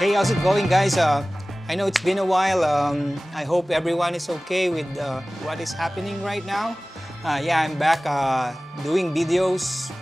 Hey, how's it going, guys? Uh, I know it's been a while. Um, I hope everyone is okay with uh, what is happening right now. Uh, yeah, I'm back uh, doing videos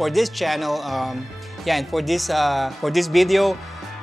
for this channel. Um, yeah, and for this uh, for this video,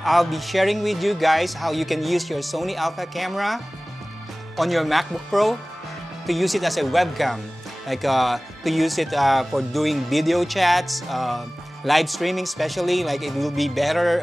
I'll be sharing with you guys how you can use your Sony Alpha camera on your MacBook Pro to use it as a webcam, like uh, to use it for doing video chats, uh, live streaming especially. Like it will be better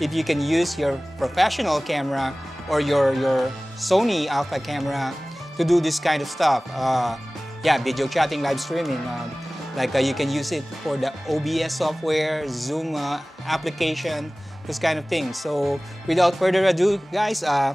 if you can use your professional camera or your your Sony Alpha camera to do this kind of stuff. Uh, yeah, video chatting, live streaming. Um, like uh, you can use it for the OBS software, Zoom uh, application, this kind of thing. So without further ado, guys, uh,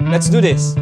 let's do this.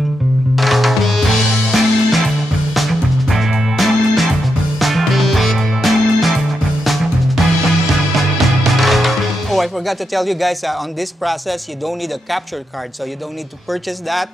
I forgot to tell you guys uh, on this process, you don't need a capture card, so you don't need to purchase that.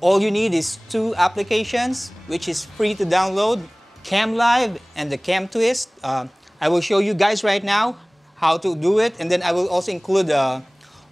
All you need is two applications, which is free to download, CamLive and the CamTwist. Uh, I will show you guys right now how to do it, and then I will also include uh,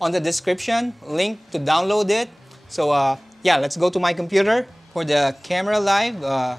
on the description link to download it. So uh, yeah, let's go to my computer for the Camera Live. Uh,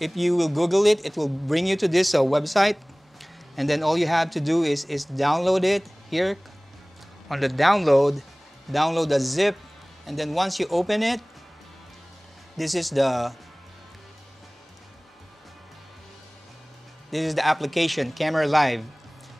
if you will Google it, it will bring you to this uh, website, and then all you have to do is is download it here on the download, download the zip, and then once you open it, this is the this is the application Camera Live,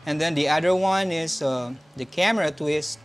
and then the other one is uh, the Camera Twist.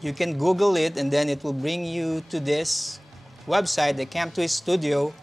You can Google it, and then it will bring you to this website, the CamTwist Studio.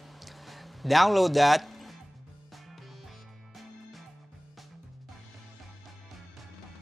Download that,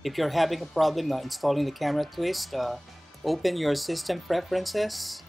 If you're having a problem uh, installing the camera twist, uh, open your system preferences,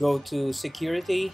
go to security,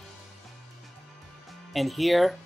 and here,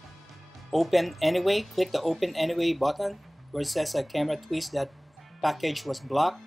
open anyway, click the open anyway button where it says a camera twist that package was blocked.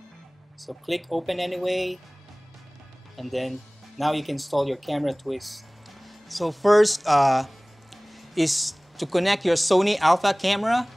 So click open anyway, and then now you can install your camera twist. So first uh, is to connect your Sony Alpha camera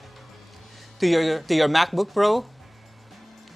to your to your MacBook Pro,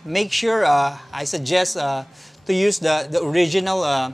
make sure uh, I suggest uh, to use the the original uh,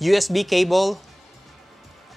USB cable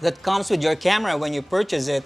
that comes with your camera when you purchase it,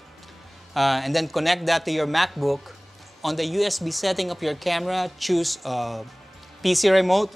uh, and then connect that to your MacBook. On the USB setting of your camera, choose uh, PC remote.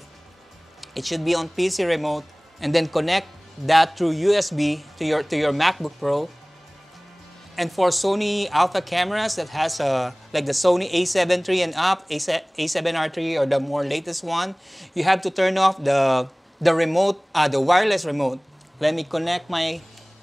It should be on PC remote, and then connect that through USB to your to your MacBook Pro. And for Sony Alpha cameras that has a, like the Sony a7 III and up, A7R3 or the more latest one, you have to turn off the, the remote, uh, the wireless remote. Let me connect my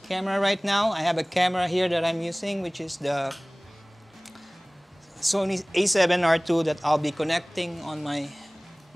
camera right now. I have a camera here that I'm using, which is the Sony a7R2 that I'll be connecting on my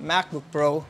MacBook Pro.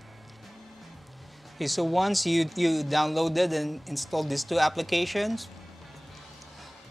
Okay, so once you, you downloaded and installed these two applications,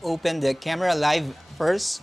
open the camera live first.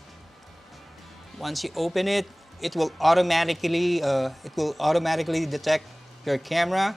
Once you open it, it will automatically uh, it will automatically detect your camera.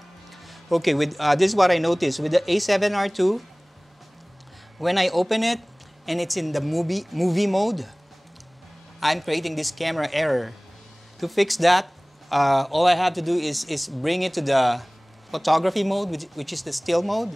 Okay, with uh, this is what I noticed with the A7R2. When I open it and it's in the movie movie mode, I'm creating this camera error. To fix that, uh, all I have to do is is bring it to the photography mode, which, which is the still mode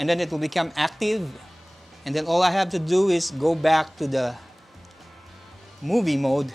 and then it will become active. And then all I have to do is go back to the movie mode.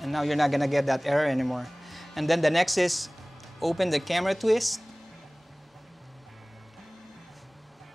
And now you're not gonna get that error anymore. And then the next is open the camera twist.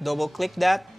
Double click that.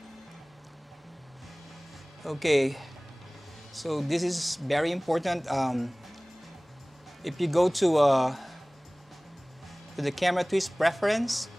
Okay. So this is very important. Um, if you go to, uh, to the camera twist preference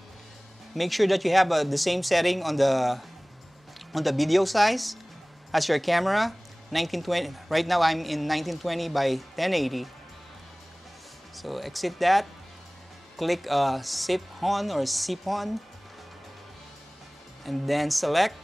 make sure that you have uh, the same setting on the on the video size as your camera. 1920 right now I'm in 1920 by 1080 so exit that. Click uh, zip on or Syphon and then select.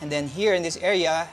And then here in this area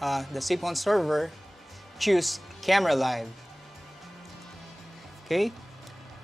uh, the Syphon server choose camera live. Okay?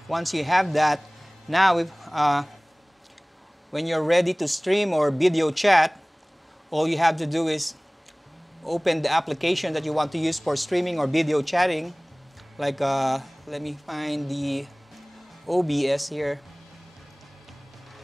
Once you have that now, uh, when you're ready to stream or video chat, all you have to do is open the application that you want to use for streaming or video chatting. Like, uh, let me find the OBS here.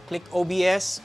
Click OBS.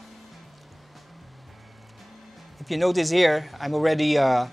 If you notice here, I'm already, uh,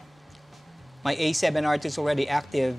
my A7R2 is already active.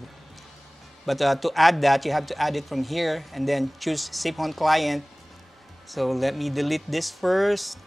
But uh, to add that, you have to add it from here and then choose Syphon client. So let me delete this first.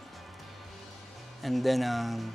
And then, um,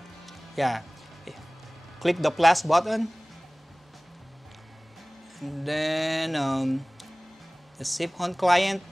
yeah, click the plus button. And then um, the Syphon client.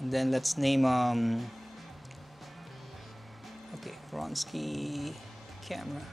And then let's name, um, okay, Ronski camera.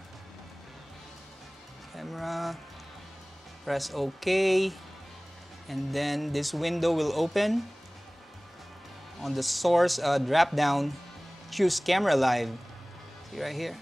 Camera press OK. And then this window will open on the source uh, drop down choose camera live. See right here.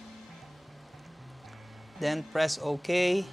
Then press OK.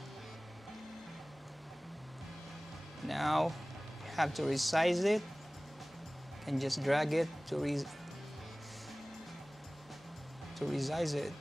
Now you have to resize it. And just drag it to, to resize it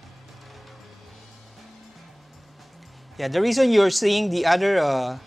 Yeah, the reason you're seeing the other uh,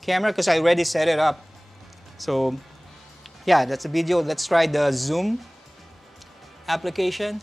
camera because I already set it up. So yeah, that's a video. Let's try the zoom application.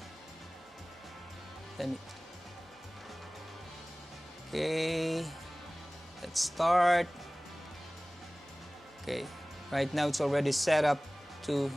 Then okay, let's start. Okay, right now it's already set up to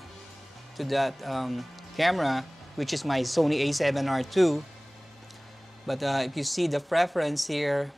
to that um, camera, which is my Sony A7R II. But uh, if you see the preference here,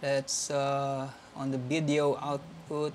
that's uh, on the video output.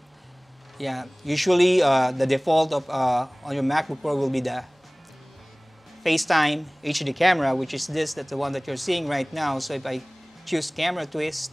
Yeah, usually uh, the default of uh, on your MacBook Pro will be the FaceTime HD camera, which is this, that's the one that you're seeing right now. So if I choose camera twist,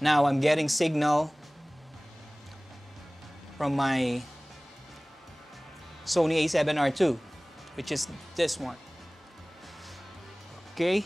now I'm getting signal from my Sony a7R II, which is this one okay.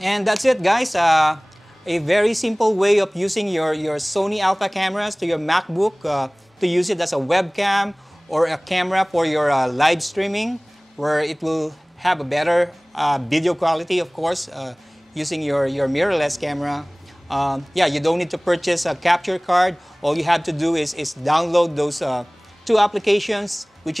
And that's it guys. Uh, a very simple way of using your your Sony Alpha cameras to your MacBook uh, to use it as a webcam or a camera for your uh, live streaming where it will have a better uh, video quality of course uh, using your your mirrorless camera. Um, yeah you don't need to purchase a capture card. All you have to do is, is download those uh, two applications which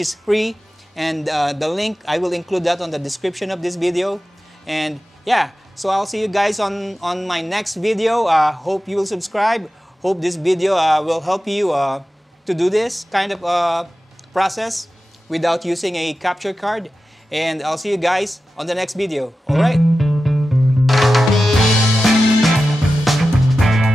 is free and uh, the link, I will include that on the description of this video. And yeah, so I'll see you guys on, on my next video. Uh, hope you will subscribe. Hope this video uh, will help you uh, to do this kind of uh, process without using a capture card. And I'll see you guys on the next video. Alright?